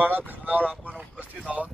पाडा धरणावर आपण उपस्थित आहोत.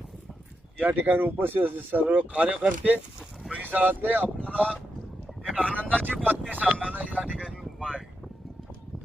या ठिकाणी उपस्थित असलेले सर्व कार्यकर्ते परिसरातले आपल्याला एक आनंदाची बातमी सांगायला या ठिकाणी उभा आहे.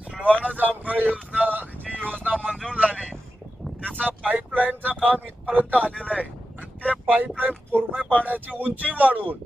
सुलवाना जामफळ योजना जी योजना मंजूर झाली त्याचा पाईपलाईनचं काम इथपर्यंत आलेलं आहे. आणि ते पाईपलाईन पूर्ण पाण्याची उंची वाढवून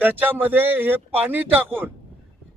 त्याच्यामध्ये हे पाणी टाकून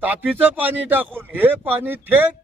तापीचं पाणी टाकून हे पाणी थेट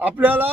आपल्याला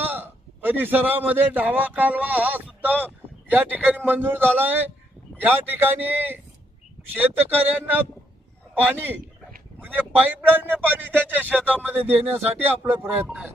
परिसरामध्ये डावा कालवा हा सुद्धा या ठिकाणी मंजूर झाला आहे. या ठिकाणी शेतकऱ्यांना पाणी म्हणजे पाईपलाईनने पाणी त्याच्या शेतामध्ये देण्यासाठी आपला प्रयत्न आहे.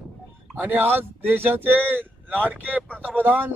आणि आज देशाचे लाडके पंतप्रधान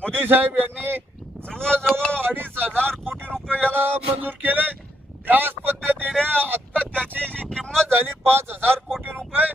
मोदी साहेब यांनी जवळजवळ अडीच हजार कोटी रुपये याला मंजूर केले. त्याच पद्धतीने आत्ता त्याची जी किंमत झाली पाच हजार कोटी रुपये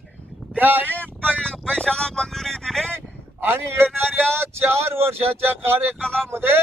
त्याही पै- पैशाला मंजुरी दिली. आणि येणाऱ्या चार वर्षाच्या कार्यकालामध्ये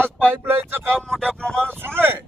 आज पाईपलाईनचं काम मोठ्या प्रमाणात सुरू आहे.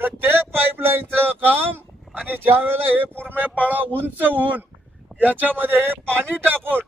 तर ते पाईपलाईनचं काम आणि ज्या वेळेला हे पूर्णे पाळा उंच होऊन याच्यामध्ये हे पाणी टाकून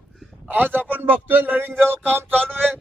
आज आपण बघतोय लळिंगजवळ काम चालू आहे.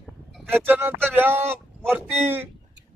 त्याच्यानंतर या वरती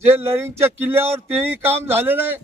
जे लळिंगच्या किल्ल्यावर तेही काम झालेलं आहे.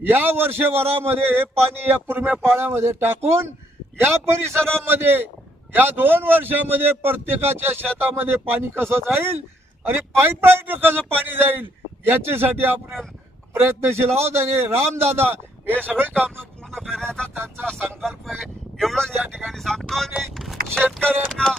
या वर्षभरामध्ये हे पाणी या पूर्णे टाकून या परिसरामध्ये या दोन वर्षामध्ये प्रत्येकाच्या शेतामध्ये पाणी कसं जाईल आणि पाईपलाईन कसं पाणी जाईल याच्यासाठी आपण प्रयत्नशील आहोत आणि रामदादा हे सगळे कामं पूर्ण करण्याचा त्यांचा संकल्प आहे. एवढंच या ठिकाणी सांगतो आणि शेतकऱ्यांना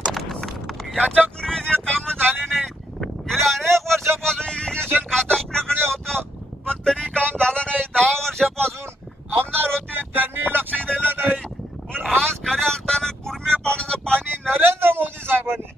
याच्या जे कामं झाले नाहीत गेल्या अनेक वर्षापासून इरिगेशन खातं आपल्याकडे होतं पण तरी काम झालं नाही दहा वर्षापासून आमदार होते त्यांनी लक्ष दिलं नाही पण आज खऱ्या अर्थानं कुर्मे पाण्याचं पाणी नरेंद्र मोदी साहेबांनी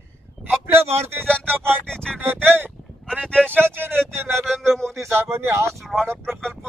आपल्या भारतीय जनता पार्टीचे नेते आणि देशाचे नेते नरेंद्र मोदी साहेबांनी हा सुलवाडा प्रकल्प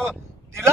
दिला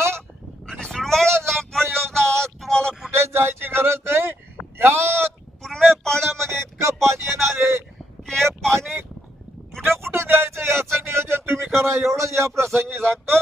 आणि सुलवाडा जामफळ योजना आज तुम्हाला कुठेच जायची गरज नाही. या पूर्वे पाण्यामध्ये इतकं पाणी येणार आहे की हे पाणी कुठे कुठे द्यायचं याचं नियोजन तुम्ही करा एवढंच या प्रसंगी सांगतो.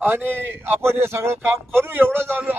आणि आपण हे सगळं काम करू एवढंच आम्ही